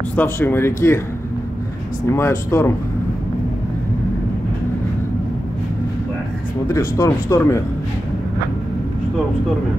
Уставшие моряки снимают шторм. Смотри, шторм в шторме. Шторм в шторме.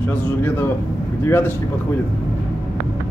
Сейчас уже где-то к девяточке подходит.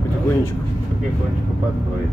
Потихонечку. Потихонечку подходит.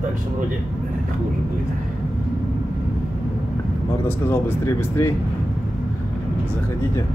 Дальше вроде хуже будет. Магда сказал быстрее, быстрее. Заходите.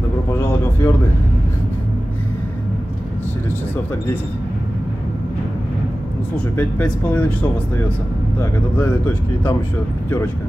Добро пожаловать во фьорды. Через часов так 10. Ну слушай, пять, пять с половиной часов остается. Так, это до этой точки. И там еще пятерочка.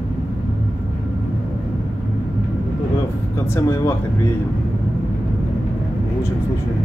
Ну, Только в конце моей вахты приедем. В лучшем случае.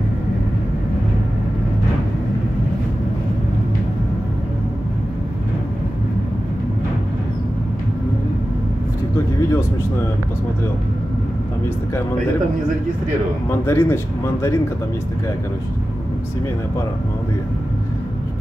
Видео смешное посмотрел. Там есть такая А я там не зарегистрирован. Мандариночка, мандаринка там есть такая, короче. Семейная пара, молодые.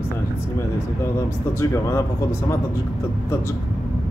Что-то снимает. Если там, там с таджиком, она походу сама таджик, та- таджик,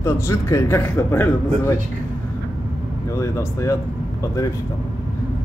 таджитка, или как это правильно называть? И вот они там стоят под рэпчиком.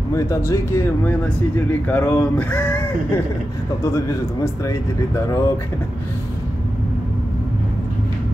Мы таджики, мы носители корон. Там кто-то пишет, мы строители дорог.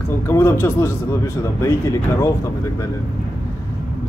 Кто- кому там что слышится, кто пишет, там, доители коров там и так далее.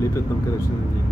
Лепят там, короче, на ней.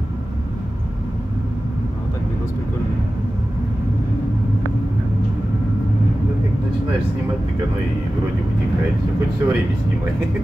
А так видос прикольный. Ну, как начинаешь снимать, так оно и вроде утекает. Все, хоть все время снимай.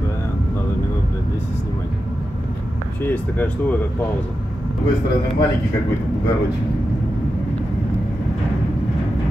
Да, надо минут, блядь, 10 снимать. Вообще есть такая штука, как пауза. С другой стороны, маленький какой-то бугорочек.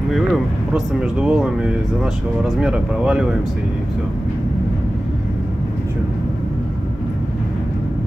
Мы говорю, просто между волнами из-за нашего размера проваливаемся и все. Ничего.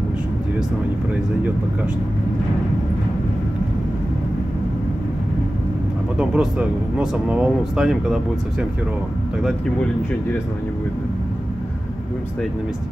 Больше интересного не произойдет пока что. А потом просто носом на волну встанем, когда будет совсем херово. Тогда тем более ничего интересного не будет. Будем стоять на месте.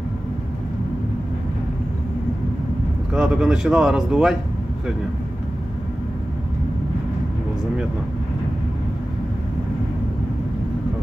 Когда только начинала раздувать сегодня, было заметно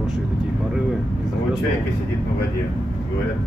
хорошие такие порывы. звездного. чайка сидит на воде. Говорят,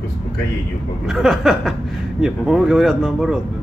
к успокоению. Не, по-моему, говорят наоборот, блин.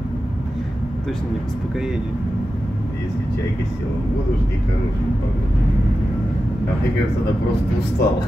Точно не к успокоению. Если чайка села в воду, жди хорошую погоду. А мне кажется, она просто устала.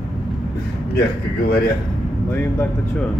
Мягко говоря. Но им так-то что?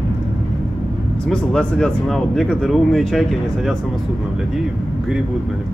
Смысл, да, садятся на вот некоторые умные чайки, они садятся на судно, блядь, и гребут нем.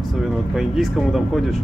Особенно вот по индийскому там ходишь,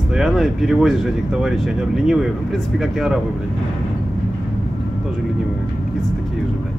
постоянно перевозишь этих товарищей, они ленивые, ну, в принципе, как и арабы, блядь. Тоже ленивые, птицы такие же, блядь.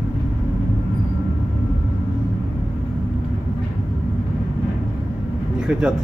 Не хотят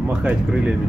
махать крыльями.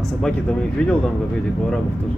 А собаки там их видел там, как этих у арабов тоже?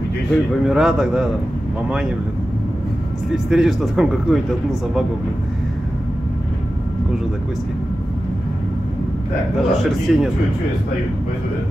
В, в. Эмиратах, да, там, в Омане, блин. Если встретишь, что там какую-нибудь одну собаку, блин. Кожа до кости. Так, Даже ну ладно, шерсти не- нет. Чё, чё я стою? Пойду я.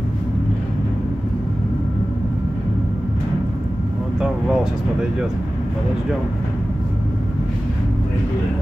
Вот там вал сейчас подойдет. Подождем.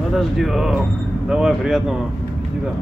Подождем. Давай, приятного аппетита.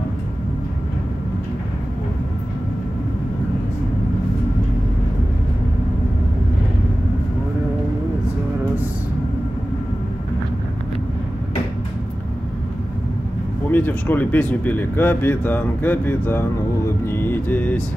Помните, в школе песню пели «Капитан, капитан, улыбнитесь,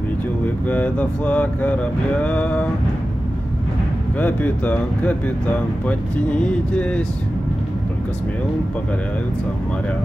ведь улыбка – это флаг корабля». Капитан, капитан, подтянитесь, только смелым покоряются моря.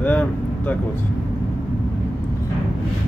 Да, так вот.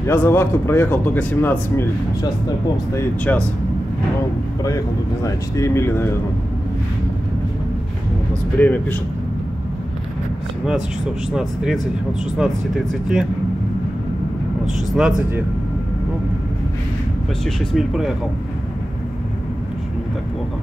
Я за вахту проехал только 17 миль. Сейчас тайпом стоит час. Ну, проехал тут, не знаю, 4 мили, наверное. У нас время пишет 17 часов 16.30. Вот с 16.30 вот с 16 ну, почти 6 миль проехал. Еще не так плохо.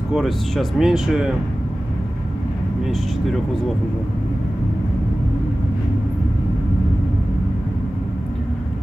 Скорость сейчас меньше. Меньше 4 узлов уже.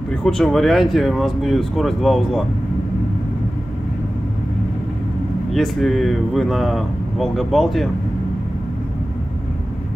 При худшем варианте у нас будет скорость 2 узла. Если вы на Волгобалте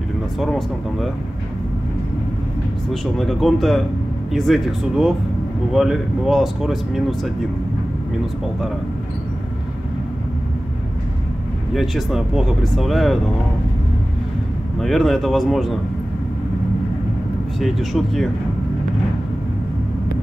или на Сормовском там, да? Слышал, на каком-то из этих судов бывали, бывала скорость минус один, минус полтора. Я, честно, плохо представляю это, но, наверное, это возможно. Все эти шутки,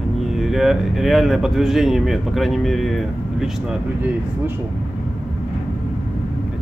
они ре- реальное подтверждение имеют, по крайней мере, лично от людей слышал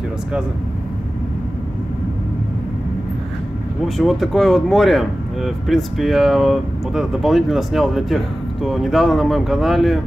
эти рассказы. В общем, вот такое вот море. Э, В принципе, я вот это дополнительно снял для тех, кто недавно на моем канале,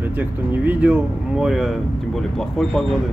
для тех, кто не видел море, тем более плохой погоды.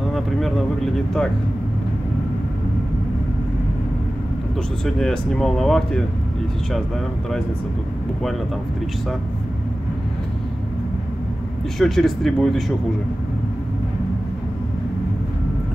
Она примерно выглядит так. То, что сегодня я снимал на вахте и сейчас, да, разница тут буквально там в 3 часа. Еще через 3 будет еще хуже.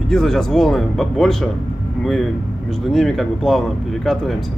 Единственное, сейчас волны больше, мы между ними как бы плавно перекатываемся.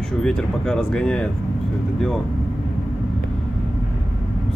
Еще ветер пока разгоняет все это дело.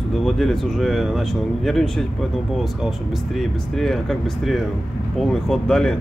Судовладелец уже начал нервничать по этому поводу, сказал, что быстрее, быстрее. А как быстрее? Полный ход дали,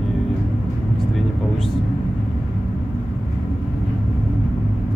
и быстрее не получится.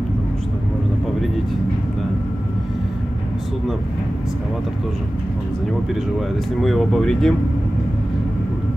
Потому что можно повредить. Судно, экскаватор тоже, он за него переживает. Если мы его повредим,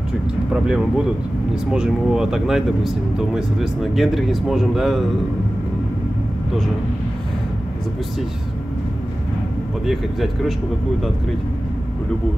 какие-то проблемы будут, не сможем его отогнать, допустим, то мы, соответственно, гендрик не сможем, да, тоже запустить, подъехать, взять крышку какую-то, открыть, любую,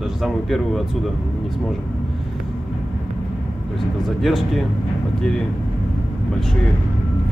даже самую первую отсюда не сможем. То есть это задержки, потери большие,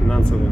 финансовые.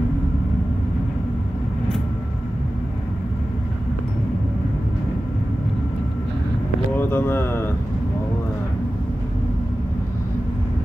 Вот она, волна.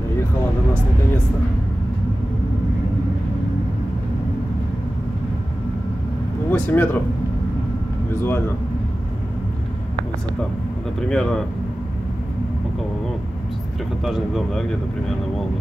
Доехала до нас наконец-то. Ну, 8 метров визуально высота. Это примерно около, ну, трехэтажный дом, да, где-то примерно Волга.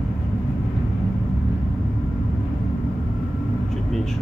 Чуть меньше.